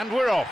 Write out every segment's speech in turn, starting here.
And we're off.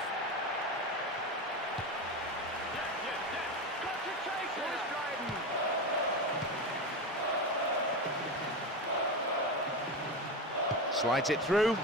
Slides it through.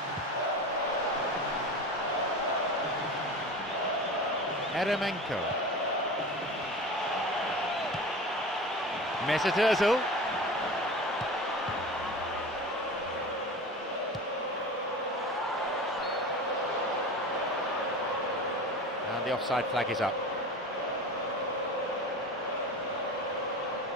Eremenko. Mesut Ozil. And the offside flag is up.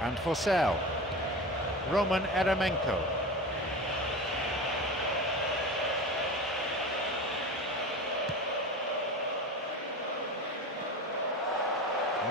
And Forssell, Roman Eremenko.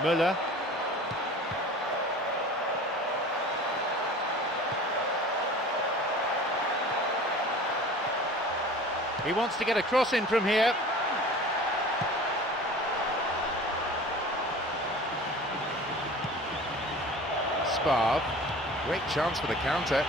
Müller. He wants to get a cross in from here. Sparv. Great chance for the counter.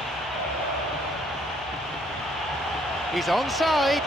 He's onside.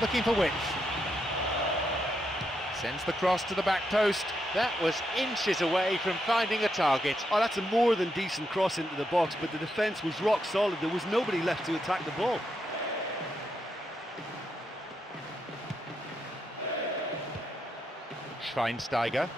Looking for width. Sends the cross to the back post. That was inches away from finding a target. Oh, that's a more than decent cross into the box, but the defence was rock solid. There was nobody left to attack the ball. Schweinsteiger.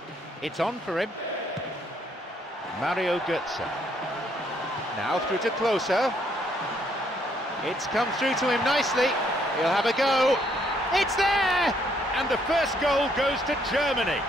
It's on for him. Mario Götze. Now through to Klose. It's come through to him nicely. He'll have a go. It's there! And the first goal goes to Germany.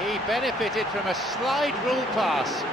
He benefited from a slide rule pass.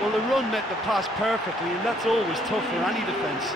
Well, the run met the pass perfectly, and that's always tough for any defence.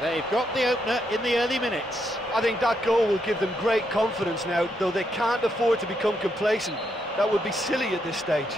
They've got the opener in the early minutes. I think that goal will give them great confidence now, though they can't afford to become complacent. That would be silly at this stage.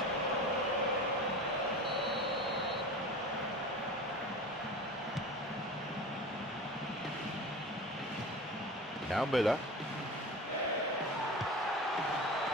Now Müller.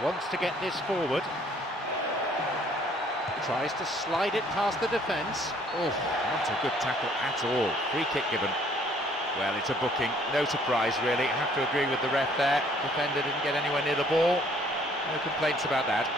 Wants to get this forward. Tries to slide it past the defence. Oh, not a good tackle at all. Free kick given. Well, it's a booking. No surprise, really. I have to agree with the ref there. Defender didn't get anywhere near the ball. No complaints about that.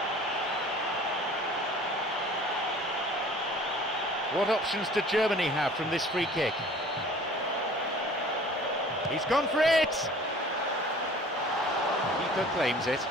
What options do Germany have from this free kick? He's gone for it! Keeper claims it.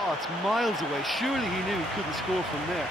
Oh, it's miles away. Surely he knew he couldn't score from there.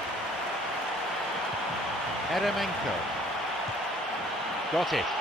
Eremenko. Got it.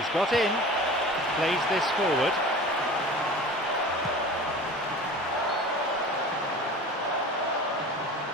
He's got in. Plays this forward.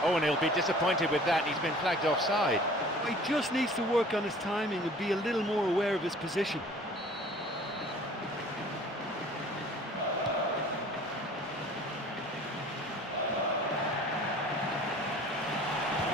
Oh, and he'll be disappointed with that. He's been flagged offside. He just needs to work on his timing and be a little more aware of his position.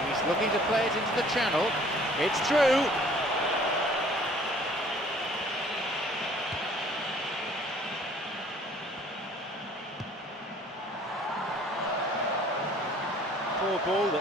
He's looking to play it into the channel. It's true.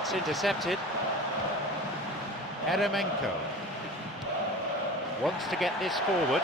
That's intercepted. Eremenko wants to get this forward.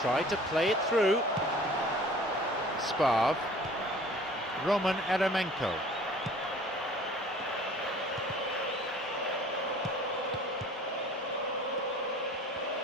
Tried to play it through. Sparv. Roman Eremenko.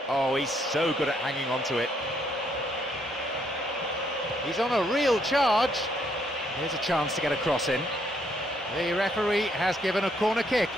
Oh, he's so good at hanging on to it. He's on a real charge. Here's a chance to get a cross in. The referee has given a corner kick.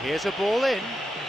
Here's a ball in.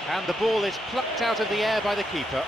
And the ball is plucked out of the air by the keeper.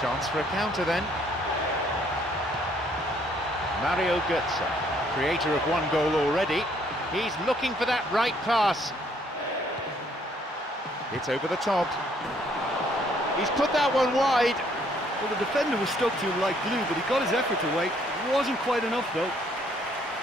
Chance for a counter then. Mario Götze, creator of one goal already. He's looking for that right pass. It's over the top. He's put that one wide. Well, the defender was stuck to him like glue, but he got his effort away. Wasn't quite enough, though.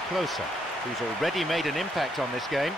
Klose, who's already made an impact on this game.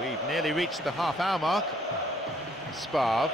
We've nearly reached the half-hour mark. Sparv.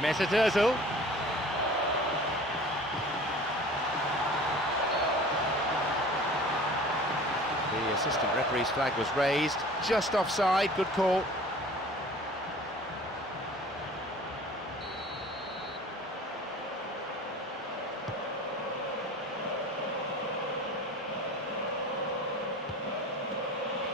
Mesut Ozil. The assistant referee's flag was raised, just offside, good call.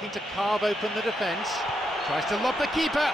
Looking to carve open the defence, tries to lob the keeper.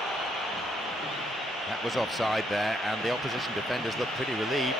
That was offside there, and the opposition defenders look pretty relieved.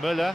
Müller.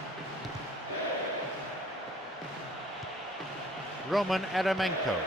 Roman Eremenko.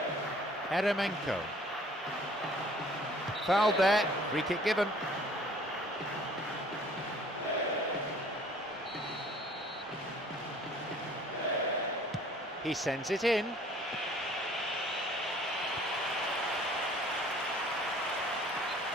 Eremenko. Foul there, free kick given. He sends it in.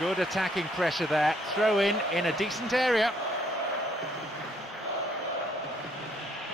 Good attacking pressure there. Throw in in a decent area.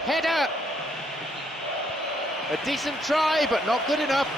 Header! A decent try, but not good enough.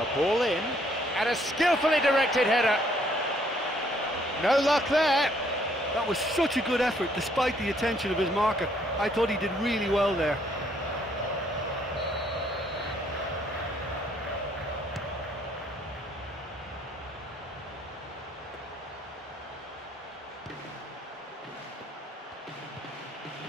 A ball in, and a skillfully directed header. No luck there. That was such a good effort, despite the attention of his marker. I thought he did really well there.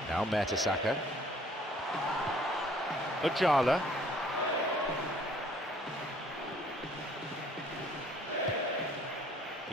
Now Mertesacker. Ojala.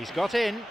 He's got in.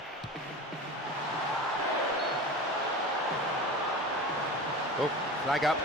Oh, flag up.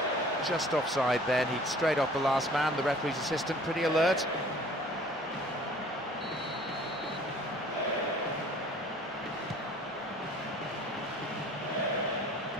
Just offside then. He'd straight off the last man. The referee's assistant pretty alert.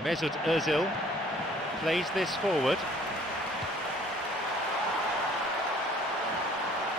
Mesut Ozil plays this forward.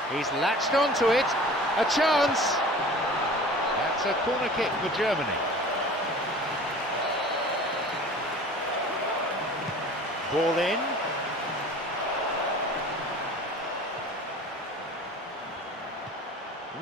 He's latched onto it. A chance. That's a corner kick for Germany. Ball in.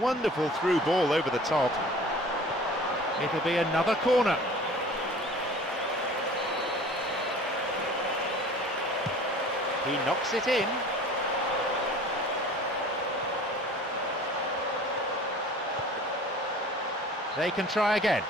Wonderful through ball over the top. It'll be another corner. He knocks it in. They can try again.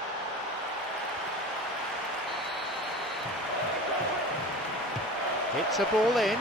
Hits a ball in.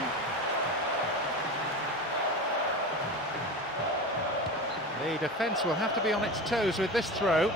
The defence will have to be on its toes with this throw.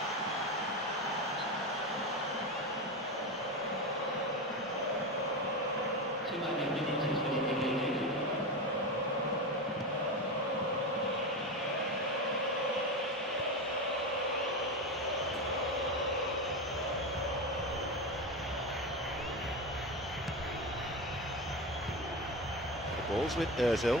Balls with Ozil.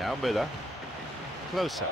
Now Müller. Klose.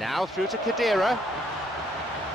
Now through to Khedira.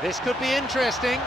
This could be interesting.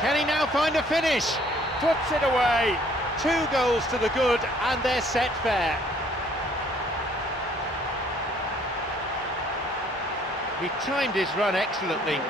Can he now find a finish? Puts it away. Two goals to the good, and they're set fair. He timed his run excellently.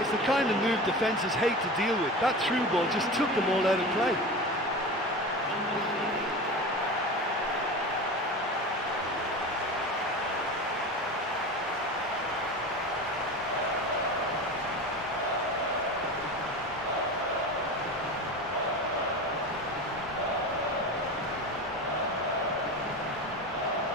It's the kind of move defences hate to deal with. That through ball just took them all out of play.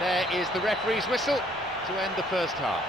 There is the referee's whistle to end the first half.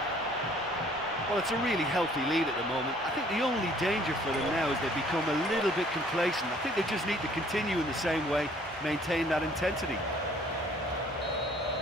Well, it's a really healthy lead at the moment. I think the only danger for them now is they become a little bit complacent. I think they just need to continue in the same way, maintain that intensity.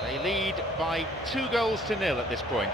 They lead by two goals to nil at this point.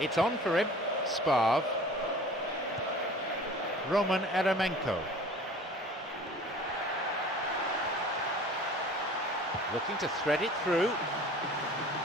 It's on for him. Sparv. Roman Eremenko. Looking to thread it through.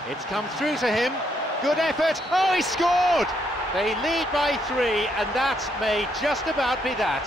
It's come through to him. Good effort. Oh, he scored! They lead by three, and that may just about be that.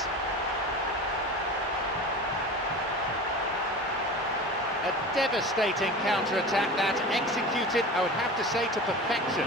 Devastating counter-attack that executed, I would have to say, to perfection.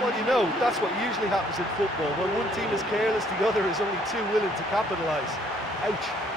Well, you know, that's what usually happens in football. When one team is careless, the other is only too willing to capitalise. Ouch.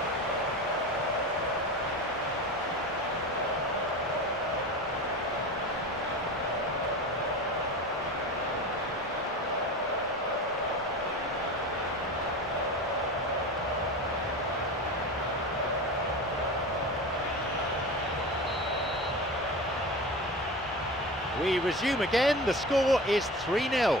Resume again, the score is 3-0.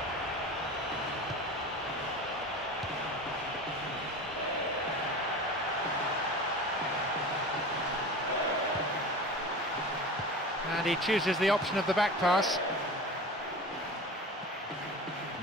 And he chooses the option of the back pass.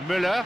Müller.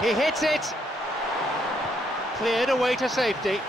He hits it. Cleared away to safety.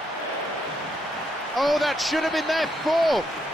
Oh, that should have been their fourth.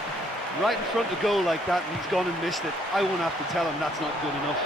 Right in front of goal like that, and he's gone and missed it. I won't have to tell him that's not good enough.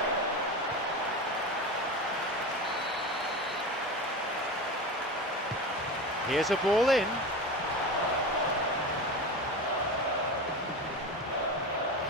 Here's a ball in.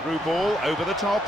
Through ball over the top.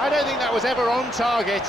I don't think that was ever on target.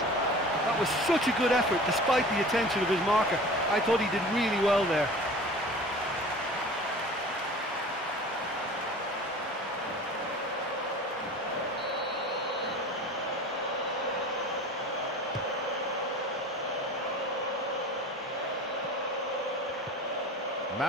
That was such a good effort, despite the attention of his marker. I thought he did really well there.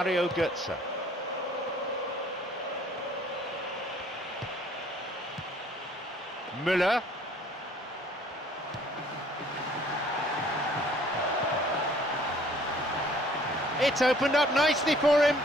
Mario Götze. Müller. It's opened up nicely for him.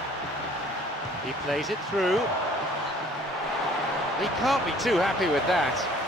He plays it through. He can't be too happy with that.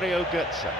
Mario Götze.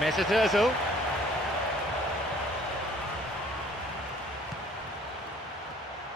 Mesut Ozil.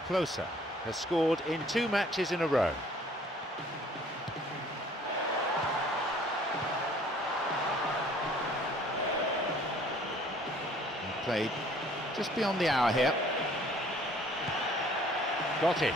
Klose has scored in two matches in a row. Played just beyond the hour here. Got it.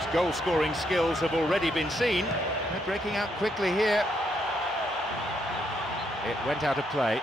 Whose goal-scoring skills have already been seen. They're breaking out quickly here. It went out of play.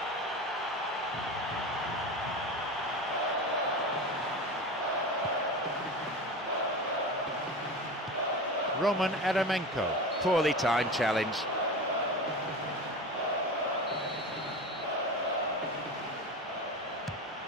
Roman Eremenko. Poorly timed challenge.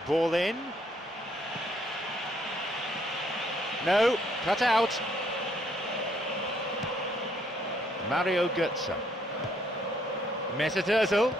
Ball in. No, cut out. Mario Götze. Mesut Ozil.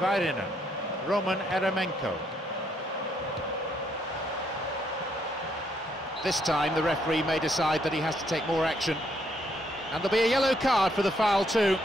Väyrynen. Roman Eremenko. This time the referee may decide that he has to take more action. And there'll be a yellow card for the foul too.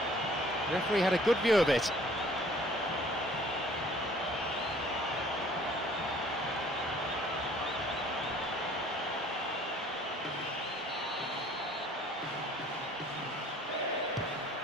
The referee had a good view of it.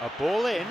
A ball in.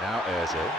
Now Ozil.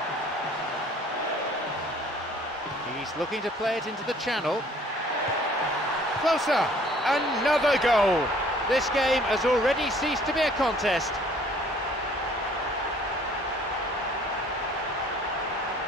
He's looking to play it into the channel. Klose! Another goal! This game has already ceased to be a contest.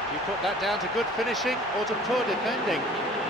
Do you put that down to good finishing or to poor defending?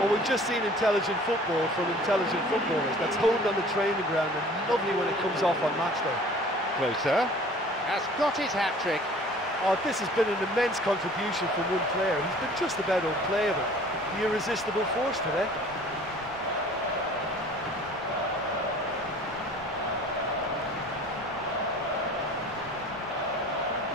Well, we've just seen intelligent football from intelligent footballers. That's honed on the training ground and lovely when it comes off on match day. Klose. Has got his hat-trick. Oh, this has been an immense contribution from one player. He's been just about unplayable. The irresistible force today.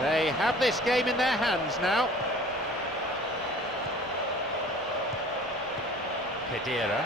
They have this game in their hands now. Khedira.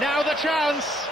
Now the chance.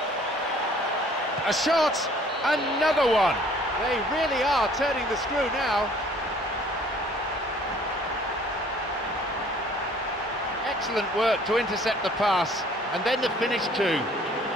A shot, another one. They really are turning the screw now. Excellent work to intercept the pass, and then the finish too.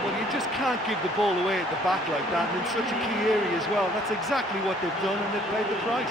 Well, you just can't give the ball away at the back like that, and in such a key area as well. That's exactly what they've done, and they've paid the price.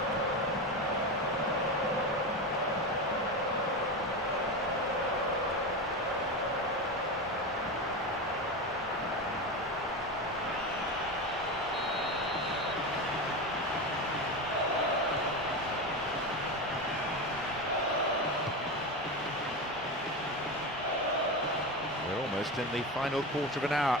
We're almost in the final quarter of an hour.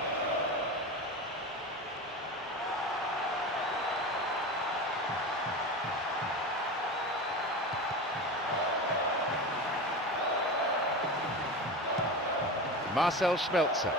Marcel Schmelzer.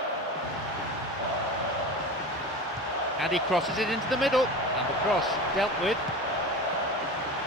And he crosses it into the middle. And the cross dealt with.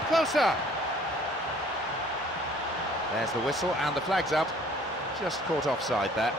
Klose! There's the whistle and the flag's up. Just caught offside there.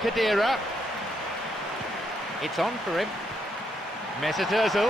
Khedira. It's on for him. Mesut Ozil.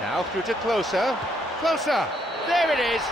Now through to Klose. Klose! There it is!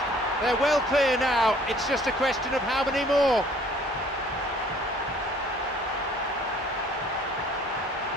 They're well clear now. It's just a question of how many more.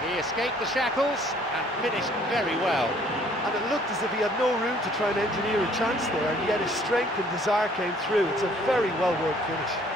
He escaped the shackles and finished very well. And it looked as if he had no room to try and engineer a chance there, and yet his strength and desire came through. It's a very well-worked finish.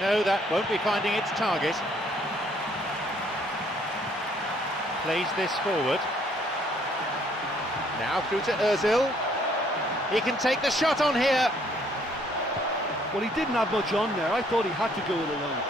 No, that won't be finding its target. Plays this forward. Now through to Ozil. He can take the shot on here. Well, he didn't have much on there. I thought he had to go it alone.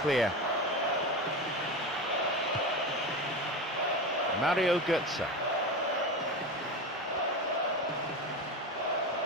Clear. Mario Götze.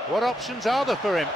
What options are there for him?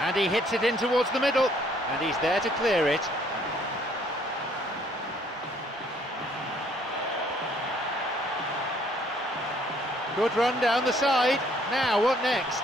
And he hits it in towards the middle, and he's there to clear it. Good run down the side. Now, what next?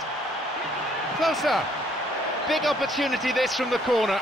Klose. Big opportunity this from the corner.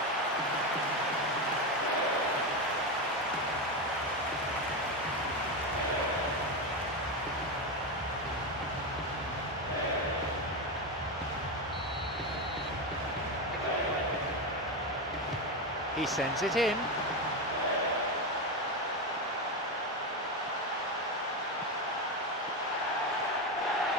He sends it in.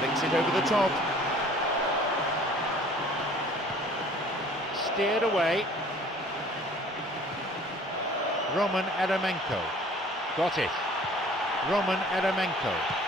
Flicks it over the top. Steered away. Roman Eremenko. Got it. Roman Eremenko.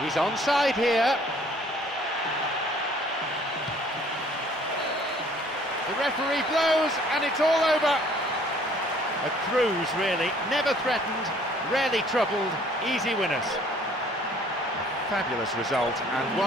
He's onside here. The referee blows and it's all over. A cruise, really. Never threatened, rarely troubled, easy winners. Fabulous result and one.